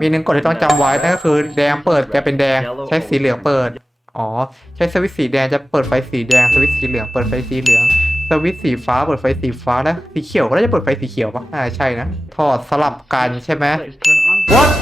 มีหนึ่งกฎที่ต้องจำไว้นั่นก็คือแดงเปิดจะเป็นแดงใช้สีเหลืองเปิด อ๋อ ใช้สวิตช์สีแดงจะเปิดไฟสีแดงสวิตช์สีเหลืองเปิดไฟสีเหลืองสวิตช์สีฟ้าเปิดไฟสีฟ้าแล้วสีเขียวก็น่าจะเปิดไฟสีเขียวปะอ่าใช่นะถอดสลับกันใช่ไหม Please turn on. What?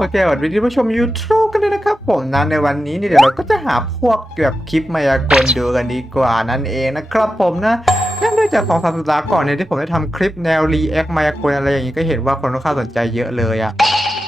โอเคสวัสดีท่ผู้ชม YouTube กันเลยนะครับผมนะในวันนี้นี่เดี๋ยวเราก็จะหาพวกแบบคลิปมายากลดูกันดีกว่านั่นเองนะครับผมนะเนื่องด้วยจากของสามสัปดาห์ก่อนเนี่ยที่ผมได้ทำคลิปแนวรีแอคมายากลอะไรอย่างนี้ก็เห็นว่าคนค่อนข้างสนใจเยอะเลยอะ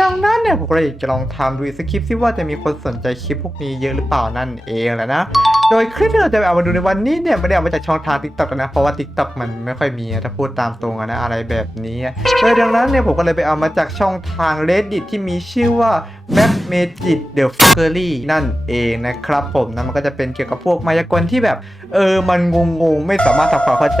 ดังนั้นเนี่ยผมเลยจะลองทำดูสักคลิปซิว่าจะมีคนสนใจคลิปพวกนี้เยอะหรือเปล่านั่นเองแหละนะ โดยคลิปที่เราจะเอามาดูในวันนี้เนี่ยไม่ได้เอามาจากช่องทาง TikTok นะ เพราะว่า TikTok มันไม่ค่อยมีถ้าพูดตามตรงนะอะไรแบบนี้โดยดังนั้นเนี่ยผมก็เลยไปเอามาจากช่องทาง Reddit ที่มีชื่อว่า Map Magic The Fuckery นั่นเองนะครับผมนะมันก็จะเป็นเกี่ยวกับพวกมายากลที่แบบเออมันงงๆไม่สามารถทำความเข้าใ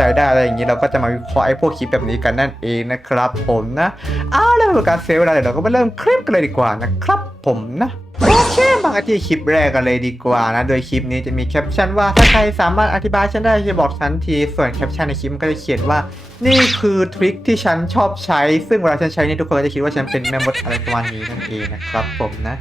จได้อะไรอย่างนี้เราก็จะมาวิเคราะห์ไอ้พวกคลิปแบบนี้กันนั่นเองนะครับผมนะเอาแล้วเพื่อการเซฟเวลาเดี๋ยวเราก็มาเริ่มคลิปกันเลยดีกว่านะครับผมนะ โอเคมากันที่คลิปแรกกันเลยดีกว่านะ โดยคลิปนี้จะมีแคปชั่นว่าถ้าใครสามารถอธิบายฉันได้ช่วยบอกฉันที ส่วนแคปชั่นในคลิปมันก็จะเขียนว่า นี่คือทริคที่ฉันชอบใช้ ซึ่งเวลาฉันใช้เนี่ยทุกคนก็จะคิดว่าฉันเป็นแม่มดอะไรประมาณนี้นั่นเองนะครับผมนะ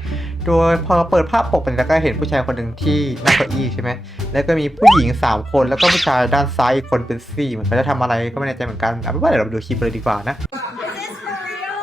โดยพอเราเปิดภาพปกไปแล้วก็เห็นผู้ชายคนหนึ่งที่นั่งเก้าอี้ใช่ไหมแล้วก็มีผู้หญิง 3 คนแล้วก็ผู้ชายด้านซ้ายอีกคนเป็นสี่เหมือนเขาจะทำอะไรก็ไม่แน่ใจเหมือนกันเอาเป็นว่าเดี๋ยวเราไปดูคลิปเลยดีกว่านะ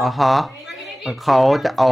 อ๋อฮะ เหมือนเขาจะเอา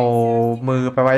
มือไปไว้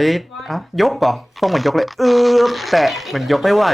อะยกเหรอต้องเหมือนยกเลยเออแต่มันยกไม่ไหว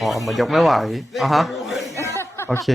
อ๋อเหมือนยกไม่ไหวอะฮะโอเค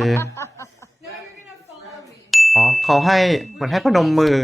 อ๋อเขาให้เหมือนให้พนมมือ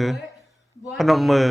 พนมมือ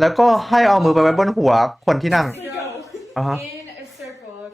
แล้วก็ให้เอามือไปไว้บนหัวคนที่นั่งอะฮะ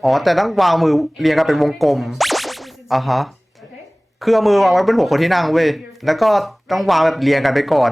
อ๋อแต่ต้องวางมือเรียงกันเป็นวงกลมอะฮะคือเอามือวางไว้บนหัวคนที่นั่งเว้ยแล้วก็ต้องวางแบบเรียงกันไปก่อน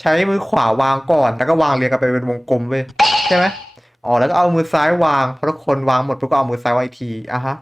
ใช้มือขวาวางก่อน แล้วก็วางเรียงกันไปเป็นวงกลมเว้ยใช่ไหมอ๋อแล้วก็เอามือซ้ายวางพอทุกคนวางหมดปุ๊บก็เอามือซ้ายวางอีกทีอะฮะ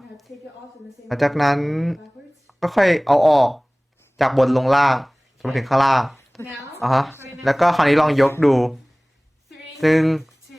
หลังจากนั้นก็ค่อยเอาออกจากบนลงล่างจนถึงข้างล่างอะฮะแล้วก็คราวนี้ลองยกดูหนึ่ง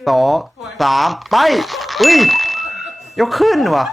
สองสามไปอุ้ยยกขึ้นว่ะ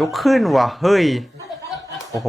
ยกขึ้นว่ะ เฮ้ย โอ้โห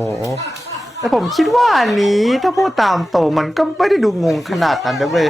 แต่ผมคิดว่าอันนี้ถ้าพูดตามตรงมันก็ไม่ได้ดูงงขนาดนั้นนะเว้ย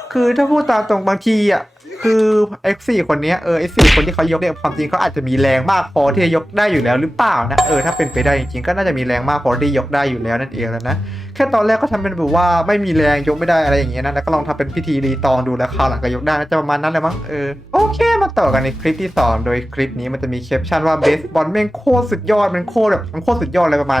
คือถ้าพูดตามตรงบางทีอะ คือไอ้สี่คนนี้เออไอ้สี่คนที่เขายกเนี่ยความจริงเขาอาจจะมีแรงมากพอที่จะยกได้อยู่แล้วหรือเปล่านะเออถ้าเป็นไปได้จริงๆก็น่าจะมีแรงมากพอที่ยกได้อยู่แล้วนั่นเองแล้วนะแค่ตอนแรกก็ทำเป็นแบบว่าไม่มีแรงยกไม่ได้อะไรอย่างเงี้ยนะแล้วก็ลองทำเป็นพิธีรีตองดูแล้วคราวหลังก็ยกได้น่าจะประมาณนั้นเลยมั้งเออโอเคมาต่อกันในคลิปที่สองโดยคลิปนี้มันจะมีแคปชั่นว่าเบสบอลแม่งโคตรสุดยอดมันโคตรแบบมันโคตรสุดยอดอะไรประมาณ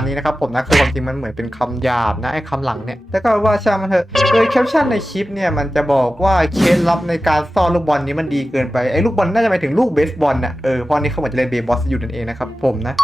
นี้นะครับผมนะคือความจริงมันเหมือนเป็นคำหยาบนะไอ้คำหลังเนี่ยแต่ก็ว่าช่างมันเถอะโดยแคปชั่นในคลิปเนี่ยมันจะบอกว่าเคล็ดลับในการซ่อนลูกบอลนี้มันดีเกินไปไอ้ลูกบอลน่าจะหมายถึงลูกเบสบอลน่ะเออเพราะอันนี้เขาเหมือนจะเล่นเบสบอลอยู่นั่นเองนะครับผมนะ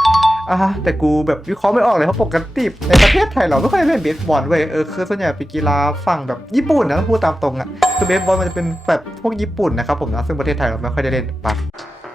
อ่าฮะแต่กูแบบวิเคราะห์ไม่ออกเลยเพราะปกติในประเทศไทยเราไม่ค่อยเล่นเบสบอลเว้ยเออคือส่วนใหญ่เป็นกีฬาฝั่งแบบญี่ปุ่นนะพูดตามตรงอะคือเบสบอลมันจะเป็นแบบพวกญี่ปุ่นนะครับผมนะซึ่งประเทศไทยเราไม่ค่อยได้เล่นปะ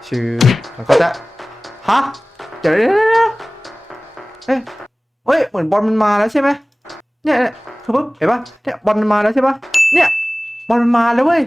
ชื่อมันก็จะฮะเดี๋ยวเดี๋ยเดี๋ยวเดี๋ยวเอ๊ะเฮ้ยเหมือนบอลมันมาแล้วใช่ไหมเนี่ยคือปุ๊บเห็นปะเนี่ยบอลมันมาแล้วใช่ปะเนี่ยบอลมันมาแล้วเว้ย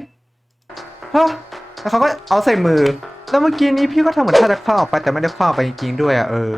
ฮะแล้วเขาก็เอาใส่มือ แล้วเมื่อกี้นี้พี่ก็ทำเหมือนท่าจะคว้าออกไปแต่ไม่ได้คว้าออกไปจริงๆด้วยอะเออ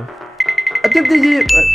อะจิ๊บจิ๊บจิ๊บเออ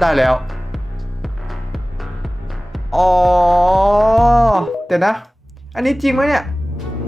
ได้แล้ว อ๋อ เดี๋ยวนะ อันนี้จริงไหมเนี่ย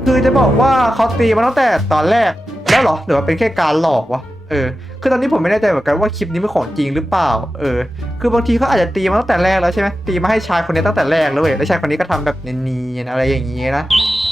คือจะบอกว่าเขาตีมาตั้งแต่ตอนแรก แล้วเหรอหรือว่าเป็นแค่การหลอกวะ เออ คือตอนนี้ผมไม่แน่ใจเหมือนกันว่าคลิปนี้เป็นของจริงหรือเปล่า เออ คือบางทีเขาอาจจะตีมาตั้งแต่แรกแล้วใช่ไหมตีมาให้ชายคนนี้ตั้งแต่แรกแล้วเว้ยแล้วชายคนนี้ก็ทำแบบเนียนๆอะไรอย่างเงี้ยนะ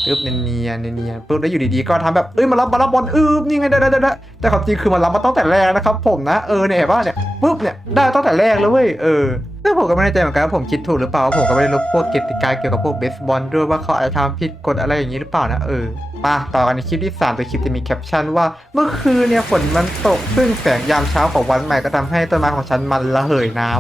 ปึ๊บเนียนๆเนียนปึ๊บแล้วอยู่ดีๆก็ทำแบบเอ้ยมารับมารับบอลอึ๊บนี่ไงได้ได้ได้แต่ความจริงคือมันรับมาตั้งแต่แรกนะครับผมนะเออเนี่ยเห็นป่ะเนี่ยปึ๊บเนี่ยได้ตั้งแต่แรกแล้วเว้ยเออซึ่งผมก็ไม่แน่ใจเหมือนกันว่าผมคิดถูกหรือเปล่าผมก็ไม่ได้รู้พวกกติกาเกี่ยวกับพวกเบสบอลด้วยว่าเขาอาจจะทำผิดกฎอะไรอย่างนี้หรือเปล่านะเออมาต่อกันในคลิปที่3ตัวคลิปจะมีแคปชั่นว่าเมื่อคืนเนี่ยฝนมันตกซึ่งแสงยามเช้าของวันใหม่ก็ทำให้ต้นไม้ของฉันมันระเหยน้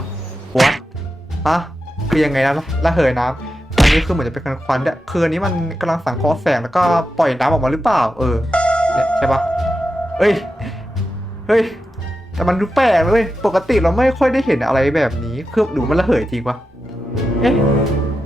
ำ what ฮะคือยังไงนะระเหยน้ำอั นี้คือเหมือนจะเป็นควันๆเนี่ยคืออันนี้มันกำลังสังเคราะห์แสงแล้วก็ปล่อยน้ำออกมาหรือเปล่า เออเนี่ยใช่ปะเฮ้ย เฮ้ย แต่มันดูแปลกเลย ปกติเราไม่ค่อยได้เห็นอะไรแบบนี้คือดูมันระเหยจริงวะ เอ๊ะ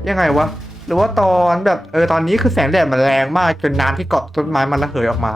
ยังไงวะ หรือว่าตอนแบบ เออ ตอนนี้คือแสงแดดมันแรงมากจนน้ำที่เกาะต้นไม้มันระเหยออกมา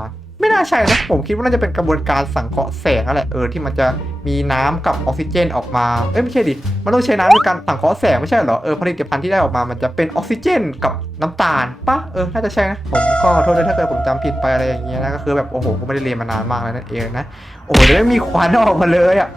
น่าใช่นะ ผมคิดว่าน่าจะเป็นกระบวนการสังเคราะห์แสงนั่นแหละเออที่มันจะมีน้ำกับออกซิเจนออกมา เอ้ยไม่ใช่ดิ มันต้องใช้น้ำในการสังเคราะห์แสงไม่ใช่เหรอ เออผลิตภัณฑ์ที่ได้ออกมามันจะเป็นออกซิเจนกับน้ำตาลปะเออน่าจะใช่นะ ผมก็โทษด้วยถ้าเกิดผมจำผิดไปอะไรอย่างเงี้ยนะก็คือแบบโอ้โหผมไม่ได้เรียนมานานมากแล้วนั่นเองนะ โอ้โหเดี๋ยไม่มีควันออกมาเลยอะ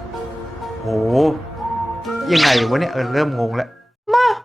โอ้ยังไงวะเนี่ยเออเริ่มงงแล้ว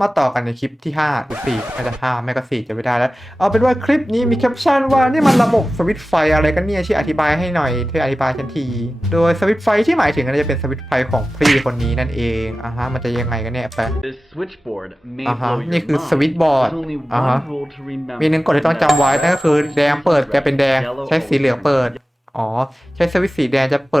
มามาต่อกันในคลิปที่5หรือ4น่าจะ5ไม่ก็4จะไม่ได้แล้ว เอาเป็นว่าคลิปนี้มีแคปชั่นว่านี่มันระบบสวิตช์ไฟอะไรกันเนี่ยช่วยอธิบายให้หน่อยเธออธิบายฉันที โดยสวิตช์ไฟที่หมายถึงก็จะเป็นสวิตช์ไฟของพรีคนนี้นั่นเองอะฮะมันจะยังไงกันเนี่ยแปะ This switchboard may Uh-huh. blow your นี่คือ mind. สวิตช์บอร์ด There's only อ่าฮะ one rule to remember. มีหนึ่งกฎที่ต้องจำไว้นั่นก็คือแดงเปิดจะเป็นแดงใช้สีเหลืองเปิดอ๋อใช้สวิตช์สีแดงจะเปิ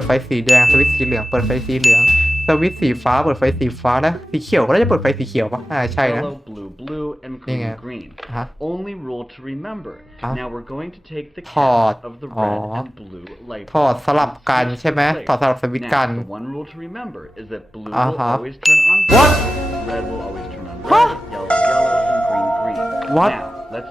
ดไฟสีแดงสวิตช์สีเหลืองเปิดไฟสีเหลือง สวิตช์สีฟ้าเปิดไฟสีฟ้าและสีเขียวก็น่าจะเปิดไฟสีเขียวปะอ่าใช่นะ Yellow, blue, blue, and green, Yeah. green. ฮะ Only rule to remember. Huh? Now we're going to take the ถอด cap of the อ๋อ red and blue light ถอด bulb สลับ and กัน switch ใช่ไหม the ถอด place. สลับสวิตช์กัน Now, the one rule to remember is that blue will Uh-huh. always turn on What? blue, red will always turn on red, Huh? yellow, yellow, and green, green. What? Now, let's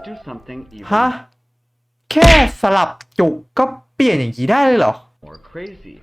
do something even ฮะ แค่สลับจุกก็เปลี่ยนอย่างนี้ได้เลยเหรอ more crazy.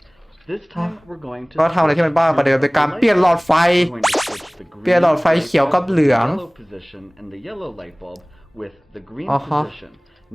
This time we're going to ก็ทำอะไรที่มันบ้ากว่าเดิมโดยการเปลี่ยนหลอดไฟ We're going to switch the green เปลี่ยนหลอดไฟเขียวกับเหลือง yellow position and the yellow light bulb with the green Uh-huh. position.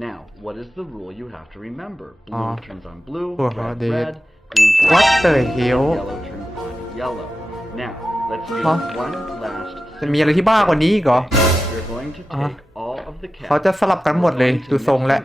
Now, what is the rule you have to remember? Blue Uh. turns on blue, Uh-huh, red, dude. red, green turns What on the green, hell? yellow turns on yellow. Now, let's do Huh? one last จะมีอะไรที่บ้ากว่านี้อีกเหรอ We're going to Uh-huh. take all of the caps. เขาจะสลับกันหมดเลย We're going to ดูทรงแล้ว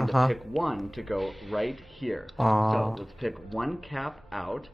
mix them up, And we're going Uh-huh. to pick one to go right here. Ah. So let's pick one cap out.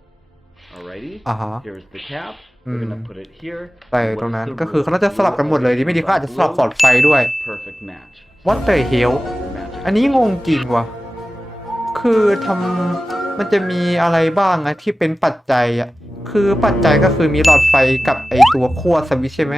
Alrighty. อ่าฮะ Here's the cap. We're gonna อืม put it here. ใส่ And what ตรง is นั้น the ก็คือ rule? เขาน่าจะสลับกันหมดเลยดีไม่ดีเขาอาจจะสลับหลอดไฟด้วย Perfect match. What the hell Magic. อันนี้งงจริงว่ะ คือทำมันจะมีอะไรบ้างอะที่เป็นปัจจัยอะคือปัจจัยก็คือมีหลอดไฟกับไอตัวขั้วสวิตช์ใช่ไหม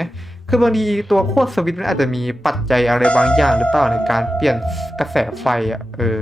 คือบางทีตัวขั้วสวิตช์มันอาจจะมีปัจจัยอะไรบางอย่างหรือเปล่าในการเปลี่ยนกระแสไฟอะเออ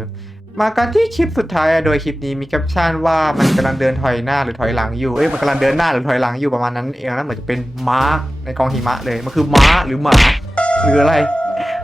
มากันที่คลิปสุดท้ายอะโดยคลิปนี้มีแคปชั่นว่ามันกำลังเดินถอยหน้าหรือถอยหลังอยู่ เอ้ยมันกำลังเดินหน้าหรือถอยหลังอยู่ประมาณนั้นเองนะเหมือนจะเป็นม้าในกองหิมะเลย มันคือม้าหรือหมาหรืออะไร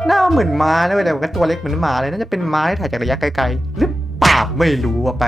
หน้าเหมือนม้าเว้ยแต่มันก็ตัวเล็กเหมือนหมาเลยน่าจะเป็นม้าที่ถ่ายจากระยะไกลๆหรือเปล่าไม่รู้อะไป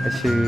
ไปชื่อ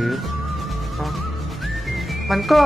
มันก็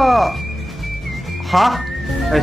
ฮะเอ้ย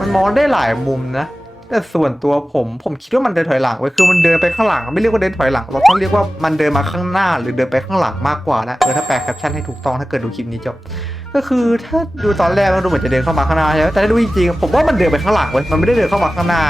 มันมองได้หลายมุมนะ แต่ส่วนตัวผมผมคิดว่ามันเดินถอยหลังไว้คือมันเดินไปข้างหลัง ไม่เรียกว่าเดินถอยหลังเราต้องเรียกว่ามันเดินมาข้างหน้า หรือเดินไปข้างหลังมากกว่านะเออถ้าแปลแคปชั่นให้ถูกต้องถ้าเกิดดูคลิปนี้จบก็คือถ้าดูตอนแรกมันดูเหมือนจะเดินเข้ามาข้างหน้าใช่ไหมแต่ถ้าดูจริงๆผมว่ามันเดินไปข้างหลังเว้ยมันไม่ได้เดินเข้ามาข้างหน้า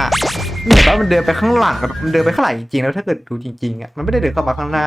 นี่เห็นปะมันเดินไปข้างหลังมันเดินไปข้างหลังจริงๆแล้วถ้าเกิดดูจริงๆอะมันไม่ได้เดินเข้ามาข้างหน้า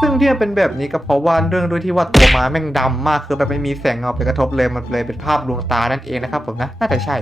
ซึ่งที่มันเป็นแบบนี้ก็เพราะว่าเรื่องด้วยที่ว่าตัวม้าแม่งดำมากคือแบบไม่มีแสงเงาไปกระทบเลยมันเลยเป็นภาพดวงตานั่นเองนะครับผมนะน่าจะใช่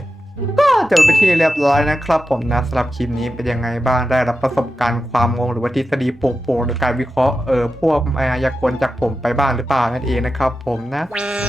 ก็จบไปที่เรียบร้อยนะครับผมนะสำหรับคลิปนี้เป็นยังไงบ้างได้รับประสบการณ์ความงงหรือว่าทฤษฎีโป่งๆในการวิเคราะห์เออพวกมายากลจากผมไปบ้างหรือเปล่านั่นเองนะครับผมนะ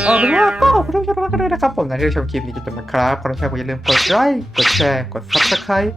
เอาเป็นว่าก็ขอบคุณทุกท่านกันด้วยนะครับผมนะที่ชมคลิปนี้จนจบนะครับคนที่ชอบก็อย่าลืมกดไลค์กดแชร์กด subscribe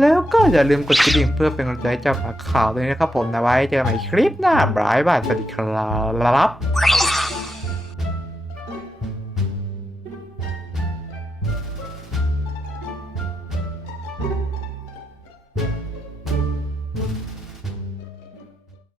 แล้วก็อย่าลืมกดกระดิ่งเพื่อเป็นกำลังใจให้เจ้าข่าวด้วยนะครับผมนะไว้เจอกันใหม่คลิปหน้าบายบายสวัสดีครับ